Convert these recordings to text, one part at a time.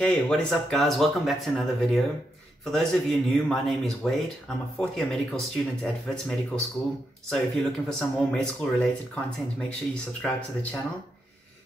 Okay, what is up guys? Welcome back to another video. For those of you new, my name is Wade. I'm a fourth year medical student at Wits Medical School. So if you're looking for some more med school related content, make sure you subscribe to the channel.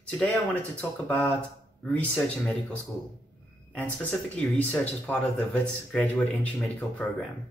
Today I wanted to talk about research in medical school and specifically research as part of the Wits Graduate Entry Medical Program.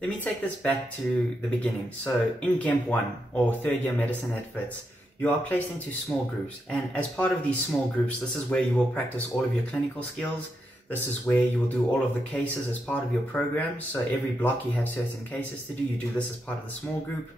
Let me take this back to the beginning. So in GEMP 1 or third year medicine at Wits, you are placed into small groups. And as part of these small groups, this is where you will practice all of your clinical skills. This is where you will do all of the cases as part of your program. So every block you have certain cases to do. You do this as part of the small group.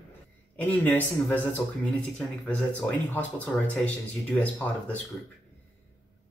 Any nursing visits or community clinic visits or any hospital rotations you do as part of this group.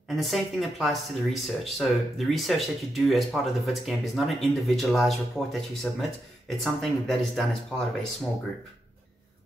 And the same thing applies to the research. So the research that you do as part of the WITS GEMP is not an individualized report that you submit. It's something that is done as part of a small group.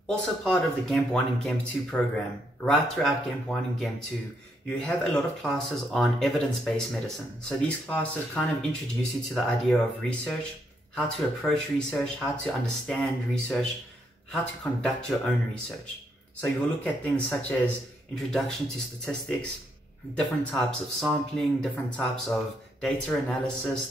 Also part of the GEMP 1 and GEMP 2 program, right throughout GEMP 1 and GEMP 2, you have a lot of classes on evidence-based medicine. So these classes kind of introduce you to the idea of research, how to approach research, how to understand research, how to conduct your own research. So you will look at things such as introduction to statistics, different types of sampling, different types of data analysis,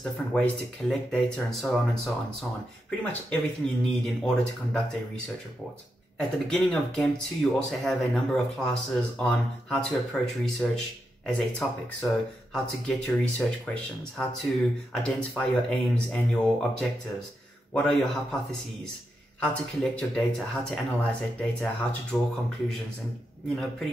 different ways to collect data, and so on and so on and so on. Pretty much everything you need in order to conduct a research report. At the beginning of GEMP 2, you also have a number of classes on how to approach research as a topic. So how to get your research questions, how to identify your aims and your objectives, what are your hypotheses, how to collect your data, how to analyze that data, how to draw conclusions, and you know, pretty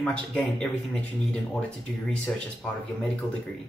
much again, everything that you need in order to do research as part of your medical degree.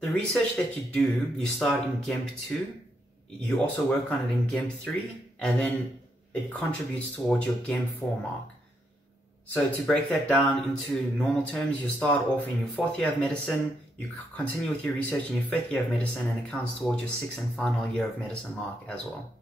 The research that you do, you start in GEMP 2, you also work on it in GEMP 3, and then it contributes towards your GEMP 4 mark. So to break that down into normal terms, you start off in your fourth year of medicine, you continue with your research in your fifth year of medicine, and it counts towards your sixth and final year of medicine mark as well.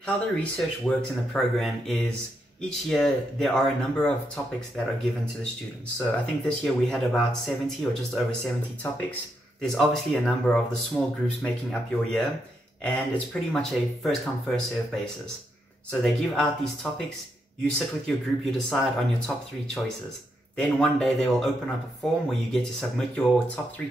How the research works in the program is each year there are a number of topics that are given to the students. So I think this year we had about 70 or just over 70 topics. There's obviously a number of the small groups making up your year, and it's pretty much a first come, first serve basis. So they give out these topics, you sit with your group, you decide on your top three choices. Then one day they will open up a form where you get to submit your top three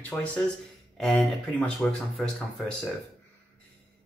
choices and it pretty much works on first come, first serve.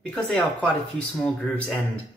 Because there are quite a few small groups and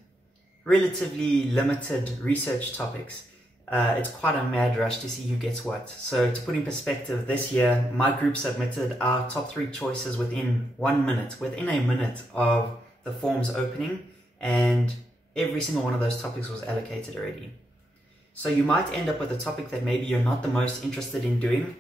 relatively limited research topics, uh, it's quite a mad rush to see who gets what. So to put in perspective, this year, my group submitted our top three choices within one minute, within a minute of the forms opening. And every single one of those topics was allocated already. So you might end up with a topic that maybe you're not the most interested in doing,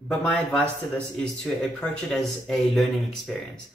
but my advice to this is to approach it as a learning experience.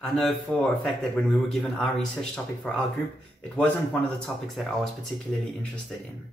I know for a fact that when we were given our research topic for our group, it wasn't one of the topics that I was particularly interested in.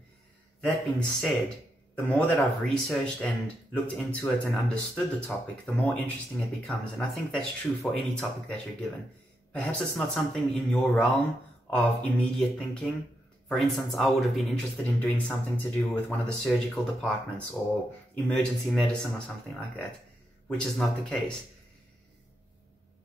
That being said, the more that I've researched and looked into it and understood the topic, the more interesting it becomes. And I think that's true for any topic that you're given. Perhaps it's not something in your realm of immediate thinking. For instance, I would have been interested in doing something to do with one of the surgical departments or emergency medicine or something like that, which is not the case.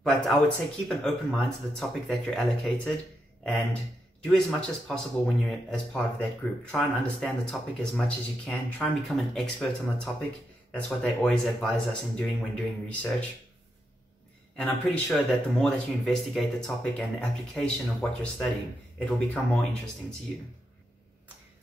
But I would say keep an open mind to the topic that you're allocated and do as much as possible when you're as part of that group. Try and understand the topic as much as you can. Try and become an expert on the topic. That's what they always advise us in doing when doing research. And I'm pretty sure that the more that you investigate the topic and the application of what you're studying, it will become more interesting to you.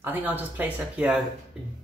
I think I'll just place up here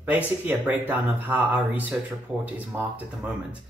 basically a breakdown of how our research report is marked at the moment.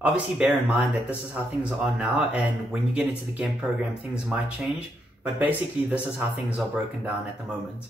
Obviously bear in mind that this is how things are now and when you get into the GEMP program things might change, but basically this is how things are broken down at the moment.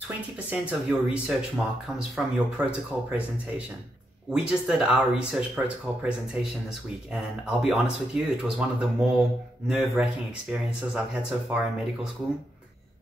20% of your research mark comes from your protocol presentation we just did our research protocol presentation this week, and I'll be honest with you, it was one of the more nerve wracking experiences I've had so far in medical school.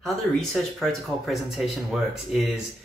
How the research protocol presentation works is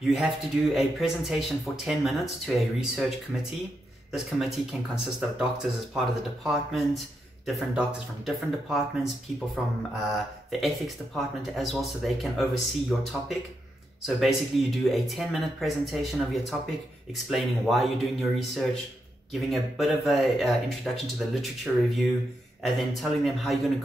you have to do a presentation for 10 minutes to a research committee. This committee can consist of doctors as part of the department, different doctors from different departments, people from uh, the ethics department as well, so they can oversee your topic. So basically you do a 10 minute presentation of your topic, explaining why you're doing your research, giving a bit of a uh, introduction to the literature review, and then telling them how you're going to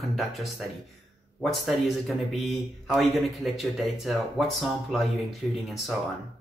conduct your study. What study is it going to be? How are you going to collect your data? What sample are you including and so on.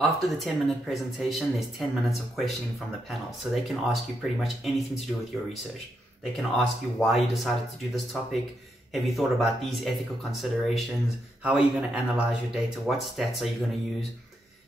After the 10 minute presentation, there's 10 minutes of questioning from the panel. So they can ask you pretty much anything to do with your research. They can ask you why you decided to do this topic. Have you thought about these ethical considerations? How are you going to analyze your data? What stats are you going to use?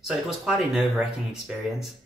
So it was quite a nerve wracking experience.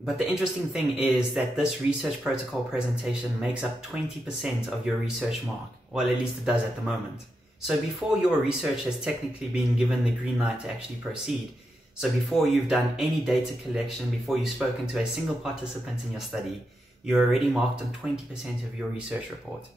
But the interesting thing is that this research protocol presentation makes up 20% of your research mark. Well, at least it does at the moment. So before your research has technically been given the green light to actually proceed, so before you've done any data collection, before you've spoken to a single participant in your study, you're already marked on 20% of your research report.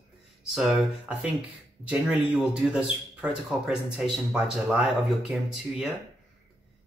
So I think generally you will do this protocol presentation by July of your GEMP 2 year.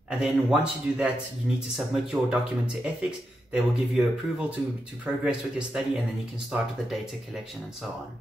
And then once you do that, you need to submit your document to ethics. They will give you approval to, to progress with your study and then you can start with the data collection and so on.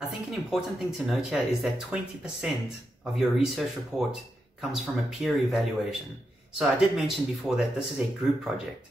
I think an important thing to note here is that 20% of your research report comes from a peer evaluation. So I did mention before that this is a group project.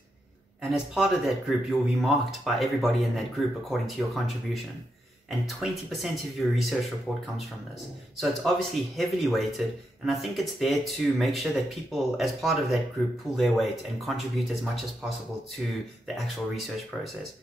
And as part of that group, you'll be marked by everybody in that group according to your contribution. And 20% of your research report comes from this. So it's obviously heavily weighted. And I think it's there to make sure that people, as part of that group, pull their weight and contribute as much as possible to the actual research process.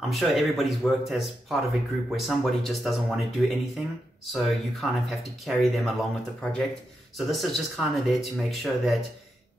I'm sure everybody's worked as part of a group where somebody just doesn't want to do anything. So you kind of have to carry them along with the project. So this is just kind of there to make sure that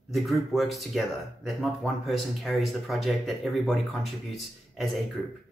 the group works together, that not one person carries the project, that everybody contributes as a group.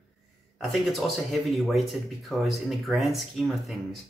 I think it's also heavily weighted because in the grand scheme of things,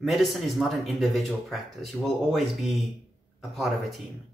medicine is not an individual practice. You will always be a part of a team.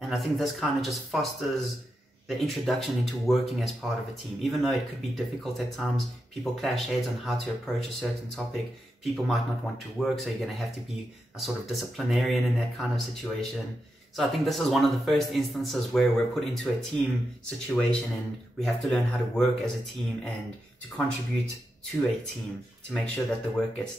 And I think this kind of just fosters the introduction into working as part of a team. Even though it could be difficult at times, people clash heads on how to approach a certain topic. People might not want to work, so you're going to have to be a sort of disciplinarian in that kind of situation. So I think this is one of the first instances where we're put into a team situation and we have to learn how to work as a team and to contribute to a team to make sure that the work gets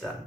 done.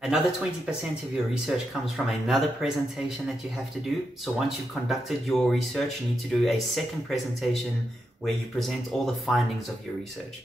Another 20% of your research comes from another presentation that you have to do. So once you've conducted your research, you need to do a second presentation where you present all the findings of your research.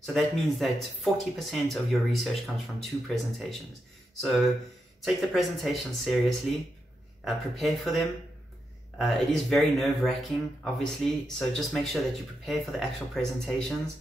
So that means that 40% of your research comes from two presentations. So take the presentations seriously, uh, prepare for them. Uh, it is very nerve wracking, obviously, so just make sure that you prepare for the actual presentations.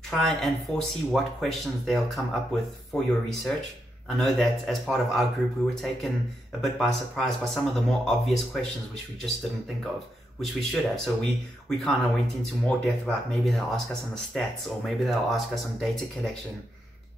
Try and foresee what questions they'll come up with for your research. I know that as part of our group, we were taken a bit by surprise by some of the more obvious questions which we just didn't think of, which we should have. So we, we kind of went into more depth about maybe they'll ask us on the stats or maybe they'll ask us on data collection.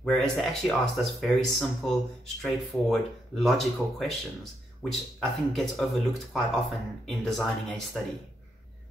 Whereas they actually asked us very simple, straightforward, logical questions, which I think gets overlooked quite often in designing a study.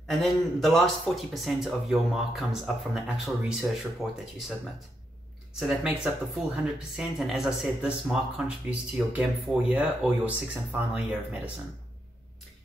And then the last 40% of your mark comes up from the actual research report that you submit. So that makes up the full 100%. And as I said, this mark contributes to your GEMP 4 year or your sixth and final year of medicine.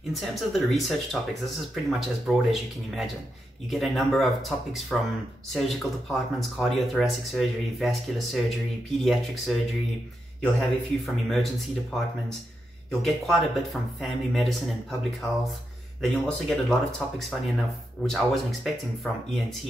In terms of the research topics, this is pretty much as broad as you can imagine. You get a number of topics from surgical departments, cardiothoracic surgery, vascular surgery, pediatric surgery. You'll have a few from emergency departments. You'll get quite a bit from family medicine and public health. Then you'll also get a lot of topics, funny enough, which I wasn't expecting from ENT.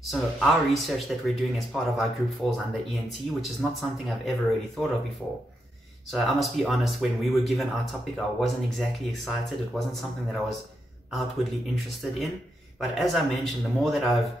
So our research that we're doing as part of our group falls under ENT, which is not something I've ever really thought of before. So I must be honest, when we were given our topic, I wasn't exactly excited. It wasn't something that I was outwardly interested in. But as I mentioned, the more that I've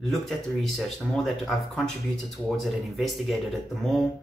looked at the research, the more that I've contributed towards it and investigated it, the more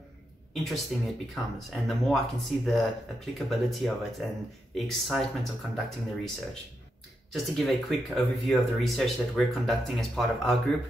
interesting it becomes and the more I can see the applicability of it and the excitement of conducting the research. Just to give a quick overview of the research that we're conducting as part of our group,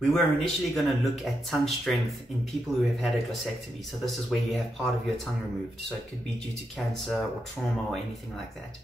we were initially going to look at tongue strength in people who have had a glossectomy. So this is where you have part of your tongue removed. So it could be due to cancer or trauma or anything like that.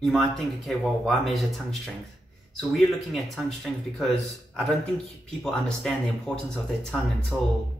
You might think, okay, well, why measure tongue strength? So we're looking at tongue strength because I don't think people understand the importance of their tongue until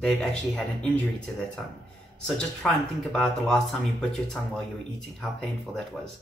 they've actually had an injury to their tongue. So just try and think about the last time you bit your tongue while you were eating, how painful that was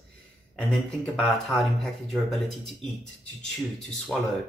and then think about how it impacted your ability to eat, to chew, to swallow,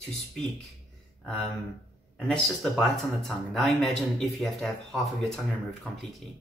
to speak. Um, and that's just the bite on the tongue. Now imagine if you have to have half of your tongue removed completely.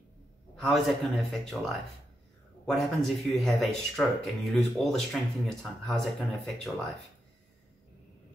How is that going to affect your life? What happens if you have a stroke and you lose all the strength in your tongue? How is that going to affect your life?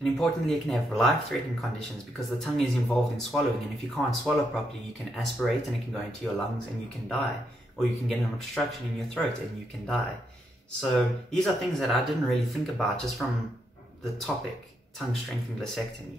And importantly, it can have life-threatening conditions because the tongue is involved in swallowing. And if you can't swallow properly, you can aspirate and it can go into your lungs and you can die. Or you can get an obstruction in your throat and you can die. So these are things that I didn't really think about just from the topic, tongue strengthening glossectomy.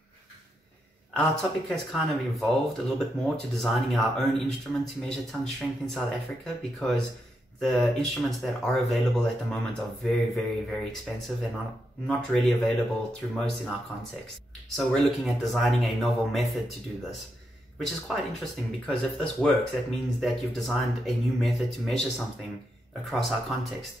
Our topic has kind of evolved a little bit more to designing our own instrument to measure tongue strength in South Africa because the instruments that are available at the moment are very, very, very expensive and are not really available through most in our context. So we're looking at designing a novel method to do this, which is quite interesting because if this works, that means that you've designed a new method to measure something across our context.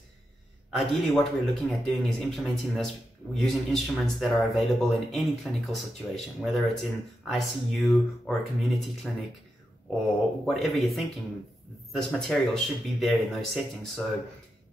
Ideally, what we're looking at doing is implementing this using instruments that are available in any clinical situation, whether it's in ICU or a community clinic or whatever you're thinking, this material should be there in those settings. So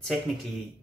technically,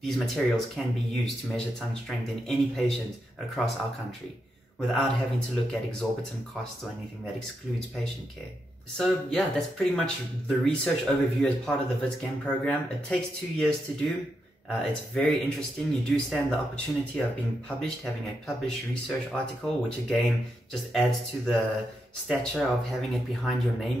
these materials can be used to measure tongue strength in any patient across our country without having to look at exorbitant costs or anything that excludes patient care. So yeah, that's pretty much the research overview as part of the WITS-GEMP program. It takes two years to do. Uh, it's very interesting. You do stand the opportunity of being published, having a published research article, which again just adds to the stature of having it behind your name.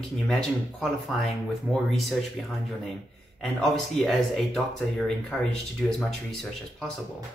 Can you imagine qualifying with more research behind your name? And obviously, as a doctor, you're encouraged to do as much research as possible.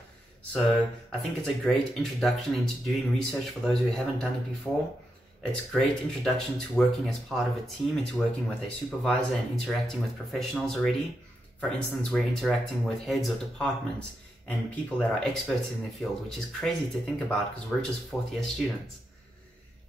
So I think it's a great introduction into doing research for those who haven't done it before. It's great introduction to working as part of a team, into working with a supervisor and interacting with professionals already. For instance, we're interacting with heads of departments and people that are experts in their field, which is crazy to think about because we're just fourth year students.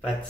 But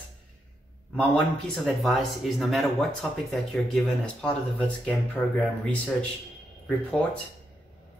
my one piece of advice is no matter what topic that you're given as part of the WITS-GEMP program research report,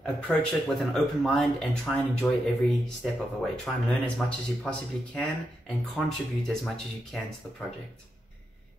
approach it with an open mind and try and enjoy every step of the way. Try and learn as much as you possibly can and contribute as much as you can to the project.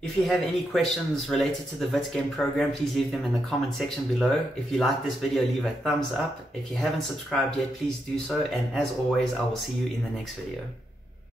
If you have any questions related to the WITS-GEMP program, please leave them in the comment section below. If you like this video, leave a thumbs up. If you haven't subscribed yet, please do so. And as always, I will see you in the next video.